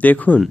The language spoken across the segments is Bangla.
দেখুন,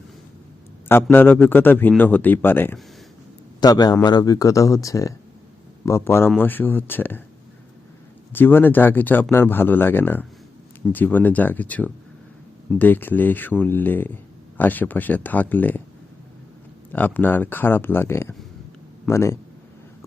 আপনার অভিজ্ঞতা ভিন্ন হতেই পারে। তবে আমার অভিজ্ঞতা হচ্ছে, বা পরামর্শ হচ্ছে, জীবনে যা কিছু আপনার ভালো লাগে না, জীবনে যা কিছু দেখলে, শুনলে, আশেপাশে থাকলে আপনার খারাপ লাগে। মানে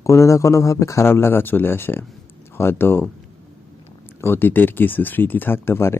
কোনো না কোনোভাবে খারাপ লাগা চলে আসে। হয়তো অতীতের কিছু স্মৃতি থাকতে পারে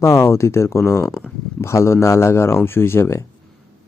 বা অতীতের কোনো ভালো না লাগার অংশ হিসেবে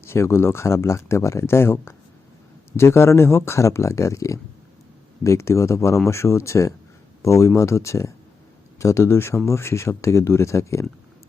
সেগুলো খারাপ লাগতে পারে। যাই হোক, যে কারণে হোক খারাপ লাগে আর কি। ব্যক্তিগত পরামর্শ হচ্ছে বা অভিমত হচ্ছে, যতদূর সম্ভব সেসব থেকে দূরে থাকেন,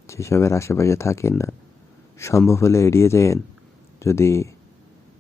সেসবের আশেপাশে থাকেন না। সম্ভব হলে এড়িয়ে যায়েন। যদি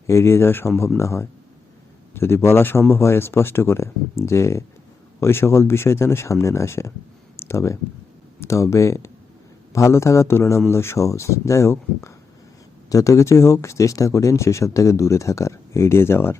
এড়িয়ে যাওয়া সম্ভব না হয়, যদি বলা সম্ভব হয় স্পষ্ট করে যে ওই সকল বিষয় যেন সামনে না আসে। তবে তবে ভালো থাকা তুলনামূলক সহজ। যাই হোক, যত কিছুই হোক, চেষ্টা করেন সেসব থেকে দূরে থাকার, এড়িয়ে যাওয়ার।